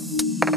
you